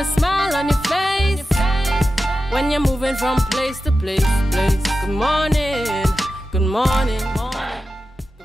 a smile on your face when you're moving from place to place. Place. Good morning. Good morning.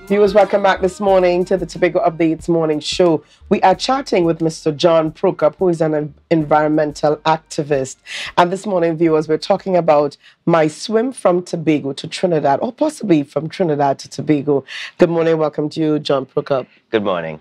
Viewers, welcome back this morning to the Tobago Updates morning show. We are chatting with Mr. John Procope, who is an environmental activist. And this morning, viewers, we're talking about my swim from Tobago to Trinidad, or possibly from Trinidad to Tobago. Good morning. Welcome to you, John Procope. Good morning.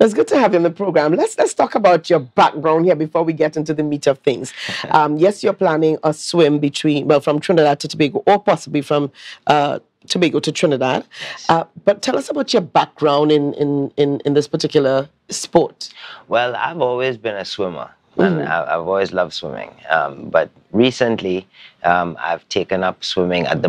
It's good to have you on the program. Let's let's talk about your background here before we get into the meat of things. Um, yes, you're planning a swim between well from Trinidad to Tobago, or possibly from uh, Tobago to Trinidad. Yes. Uh, but tell us about your background in, in, in, in, this particular sport. Well, I've always been a swimmer. And mm-hmm. I've always loved swimming. Um, but recently, um, I've taken up swimming at the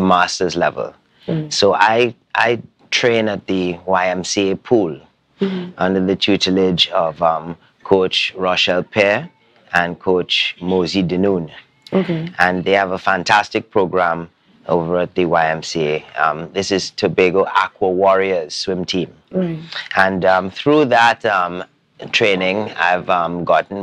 master's level. Mm-hmm. So I, I train at the YMCA pool mm-hmm. under the tutelage of um, Coach Rochelle Pear and Coach Mosey Denoon. Okay. And they have a fantastic program over at the YMCA. Um, this is Tobago Aqua Warriors swim team. Right. And um, through that um, training, I've um, gotten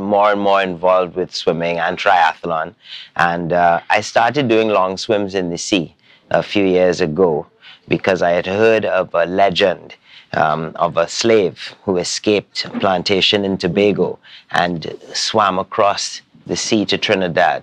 more and more involved with swimming and triathlon. And uh, I started doing long swims in the sea a few years ago because I had heard of a legend um, of a slave who escaped a plantation in Tobago and swam across the sea to Trinidad.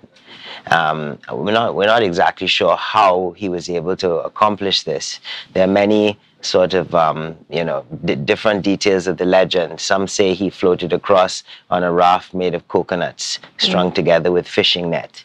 Um, we're not we're not exactly sure how he was able to accomplish this. There are many sort of um, you know different details of the legend. Some say he floated across on a raft made of coconuts strung mm. together with fishing net,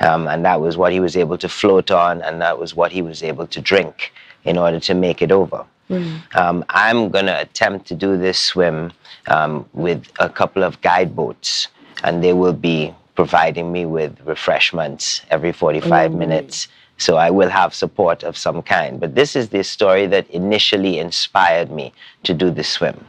um, and that was what he was able to float on, and that was what he was able to drink in order to make it over. Mm. Um, I'm going to attempt to do this swim um, with a couple of guide boats, and they will be providing me with refreshments every 45 mm. minutes. So I will have support of some kind. But this is the story that initially inspired me to do the swim.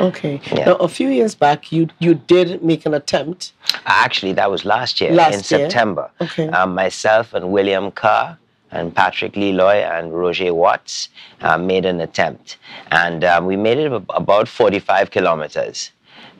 Okay. Yeah. Now, a few years back, you you did make an attempt. Actually, that was last year last in year. September. Okay. Um, myself and William Carr and Patrick Leloy and Roger Watts uh, made an attempt, and um, we made it about 45 kilometers.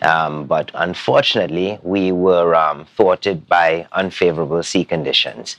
Um, but unfortunately, we were um, thwarted by unfavorable sea conditions.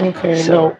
Okay, so, no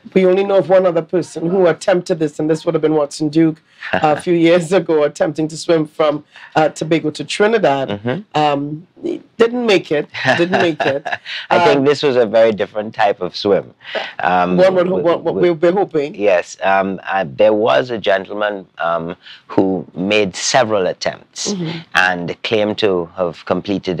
we only know of one other person who attempted this, and this would have been Watson Duke uh, a few years ago, attempting to swim from uh, Tobago to Trinidad. Mm-hmm. Um, didn't make it. Didn't make it. I uh, think this was a very different type of swim. Um, one would, what, what we were hoping. Yes, um, uh, there was a gentleman um, who made several attempts mm-hmm. and claimed to have completed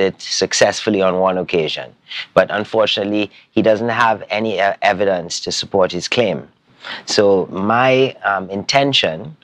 it successfully on one occasion. But unfortunately, he doesn't have any uh, evidence to support his claim. So my um, intention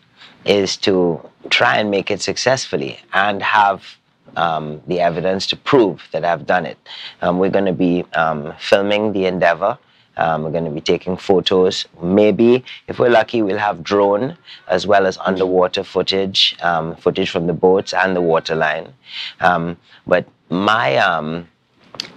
is to try and make it successfully and have um, the evidence to prove that I've done it. Um, we're going to be um, filming the endeavor. Um, we're going to be taking photos. Maybe, if we're lucky, we'll have drone as well as underwater footage, um, footage from the boats and the waterline. Um, but my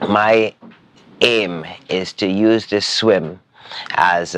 my aim is to use this swim as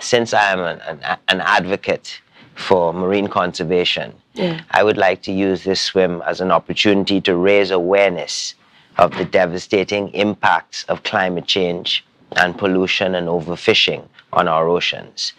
since I am an, an, an advocate for marine conservation. Yeah. I would like to use this swim as an opportunity to raise awareness of the devastating impacts of climate change and pollution and overfishing on our oceans.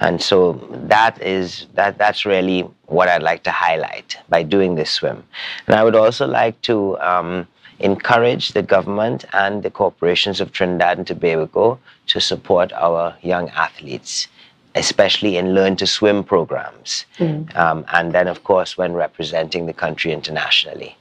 And so that is that that's really what I'd like to highlight by doing this swim. And I would also like to um, encourage the government and the corporations of Trinidad and Tobago to support our young athletes especially in learn to swim programs. Mm. Um, and then, of course, when representing the country internationally.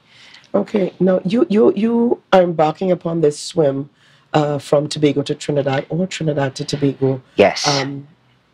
Okay, now you, you, you are embarking upon this swim uh, from Tobago to Trinidad or Trinidad to Tobago. Yes. Um,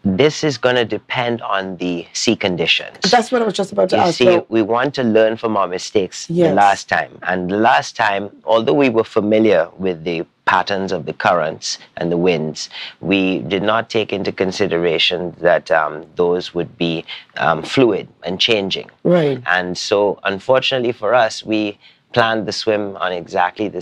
this is going to depend on the sea conditions. That's what I was just about to you ask. See, well, we want to learn from our mistakes yes. the last time. And the last time, although we were familiar with the patterns of the currents and the winds, we did not take into consideration that um, those would be um, fluid and changing. Right. And so, unfortunately for us, we planned the swim on exactly the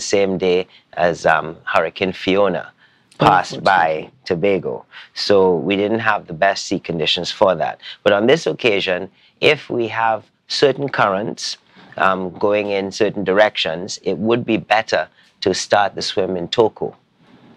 same day as um, Hurricane Fiona passed by Tobago. So we didn't have the best sea conditions for that. But on this occasion, if we have certain currents um, going in certain directions, it would be better to start the swim in Toco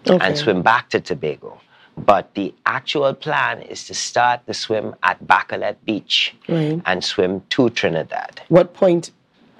Okay. and swim back to Tobago. But the actual plan is to start the swim at Bacolet Beach Right. and swim to Trinidad. What point?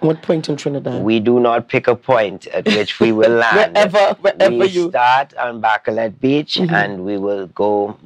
What point in Trinidad? We do not pick a point at which we will land. Wherever- wherever we you- start on Bacolet Beach and we will go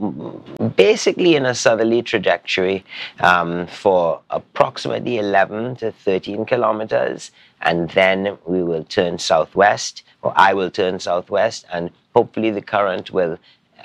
basically in a southerly trajectory um, for approximately 11 to 13 kilometers. And then we will turn southwest, or I will turn southwest, and hopefully the current will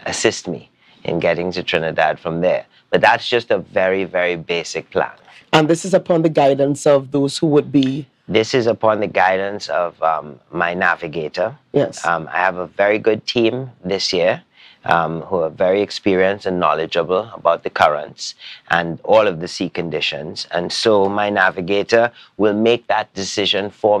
assist me in getting to Trinidad from there. But that's just a very, very basic plan. and this is upon the guidance of those who would be. This is upon the guidance of um, my navigator. Yes. Um, I have a very good team this year um, who are very experienced and knowledgeable about the currents and all of the sea conditions. And so my navigator will make that decision for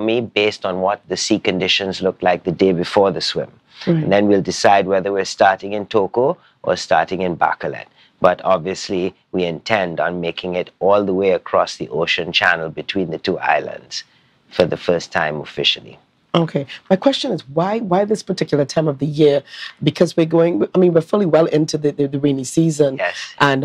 me based on what the sea conditions look like the day before the swim. And then we'll decide whether we're starting in Toco or starting in Bacolet. But obviously, we intend on making it all the way across the ocean channel between the two islands for the first time officially. Okay. My question is why why this particular time of the year? Because we're going I mean we're fully well into the, the, the rainy season. Yes. And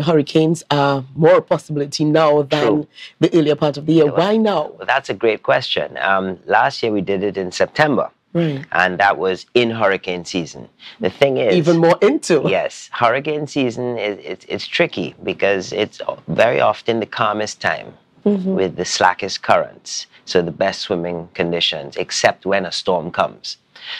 hurricanes are more a possibility now than True. the earlier part of the year. Why now? Well, that's a great question. Um, last year we did it in September, Right. and that was in hurricane season. The thing is, Even more into. yes, hurricane season is it's, it's tricky because it's very often the calmest time with the slackest currents, so the best swimming conditions, except when a storm comes.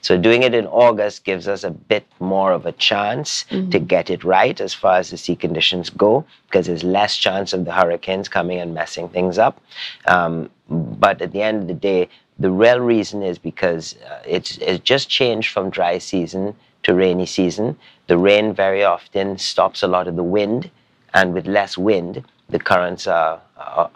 So doing it in August gives us a bit more of a chance to get it right as far as the sea conditions go, because there's less chance of the hurricanes coming and messing things up. Um, but at the end of the day, the real reason is because uh, it's, it's just changed from dry season to rainy season. The rain very often stops a lot of the wind, and with less wind, the currents are, are,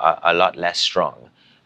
are a lot less strong.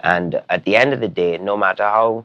And at the end of the day, no matter how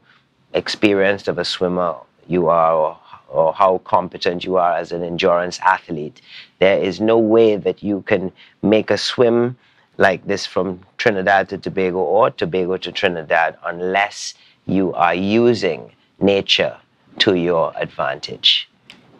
experienced of a swimmer you are or, or how competent you are as an endurance athlete, there is no way that you can make a swim like this from Trinidad to Tobago or Tobago to Trinidad unless you are using nature to your advantage.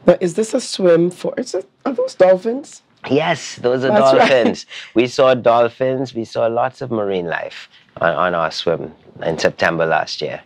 But is this a swim for is it are those dolphins? Yes, those are That's right. dolphins. We saw dolphins. We saw lots of marine life on, on our swim in September last year.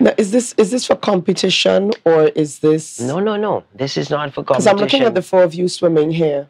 Now, is this is this for competition or is this No, no, no. This is not for competition. because. I'm looking at the four of you swimming here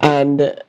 and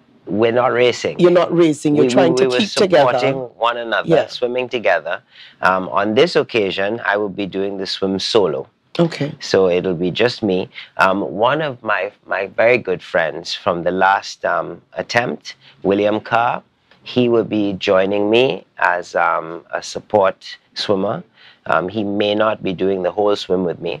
We're not racing. you're not racing, you're we, trying we, to we were keep supporting together. one another, Yeah. swimming together. Um, on this occasion, I will be doing the swim solo. Okay. So it'll be just me. Um, one of my, my very good friends from the last um, attempt, William Carr, he will be joining me as um, a support swimmer. Um, he may not be doing the whole swim with me.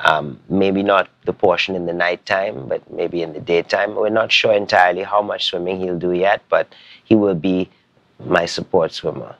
Um, maybe not the portion in the nighttime, but maybe in the daytime. We're not sure entirely how much swimming he'll do yet, but he will be my support swimmer.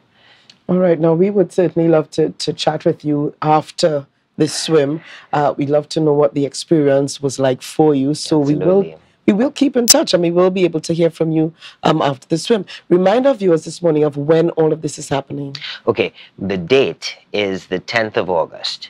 All right. Now we would certainly love to to chat with you after this swim. Uh, we'd love to know what the experience was like for you. So we will we will keep in touch and we will be able to hear from you um, after the swim. Remind our viewers this morning of when all of this is happening. Okay, the date is the 10th of August,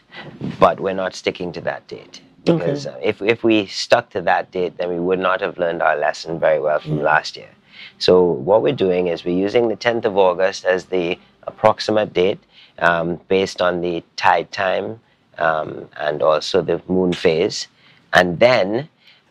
but we're not sticking to that date. Because uh, if, if we stuck to that date, then we would not have learned our lesson very well from last year. So, what we're doing is we're using the 10th of August as the approximate date um, based on the tide time um, and also the moon phase. And then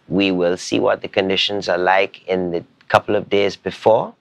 we will see what the conditions are like in the couple of days before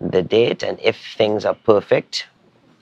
the date. And if things are perfect,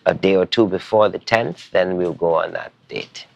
a day or two before the 10th, then we'll go on that date.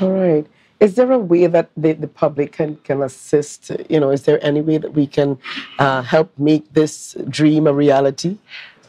All right. Is there a way that the, the public can, can assist? You know, is there any way that we can uh, help make this dream a reality?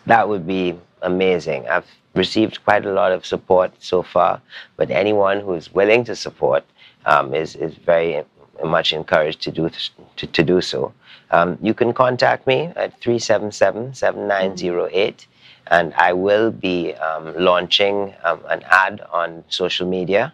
That would be amazing. I've received quite a lot of support so far, but anyone who is willing to support um, is, is very much encouraged to do, to, to do so. Um, you can contact me at 377 7908, and I will be um, launching um, an ad on social media.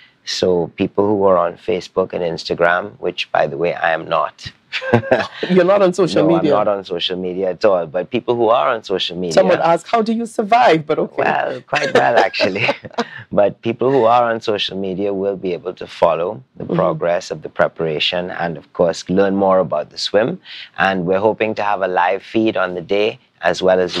So, people who are on Facebook and Instagram, which by the way, I am not, You're not on social no, media. I'm not on social media at all. But people who are on social media. Someone asked, "How do you survive?" But okay. Well, quite well actually. but people who are on social media will be able to follow the Mm-hmm. progress of the preparation and, of course, learn more about the swim. And we're hoping to have a live feed on the day as well as a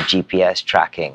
GPS tracking,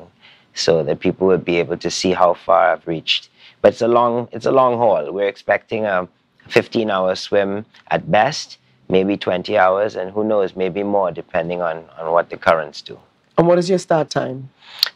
so that people will be able to see how far I've reached. But it's a long, it's a long haul. We're expecting a 15-hour swim at best, maybe 20 hours, and who knows, maybe more, depending on, on what the currents do. and what is your start time?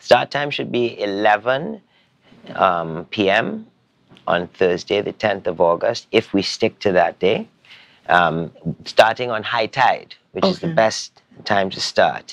Start time should be 11 um, p.m. on Thursday, the 10th of August, if we stick to that day. Um, starting on high tide, which is the best time to start,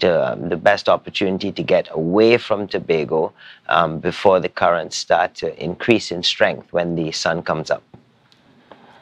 to, um, the best opportunity to get away from Tobago um, before the currents start to increase in strength when the sun comes up.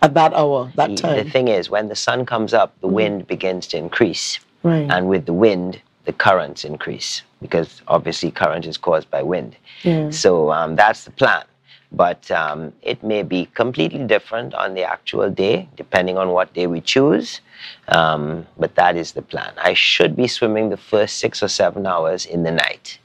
At that hour, that time. The thing is, when the sun comes up, the wind begins to increase. right. And with the wind, the currents increase because obviously current is caused by wind. Yeah. So um, that's the plan. But um, it may be completely different on the actual day, depending on what day we choose. Um, but that is the plan. I should be swimming the first six or seven hours in the night.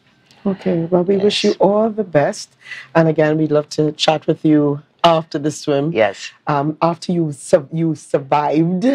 Okay, well, we wish you all the best. And again, we'd love to chat with you after the swim. Yes. Um, after you su- you survived.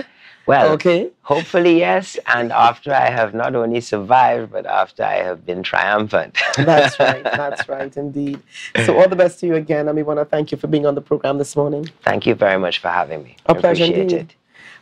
Well, Okay. hopefully, yes. And after I have not only survived, but after I have been triumphant. That's right. That's right, indeed. So, all the best to you again. And we want to thank you for being on the program this morning. Thank you very much for having me. A I pleasure appreciate indeed. it.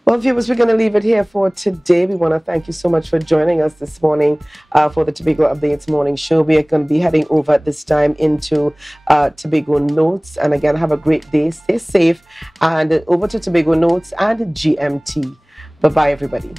Well, viewers, we're going to leave it here for today. We want to thank you so much for joining us this morning uh, for the Tobago Updates morning show. We are going to be heading over at this time into uh, Tobago Notes. And again, have a great day. Stay safe. And over to Tobago Notes and GMT. Bye bye, everybody.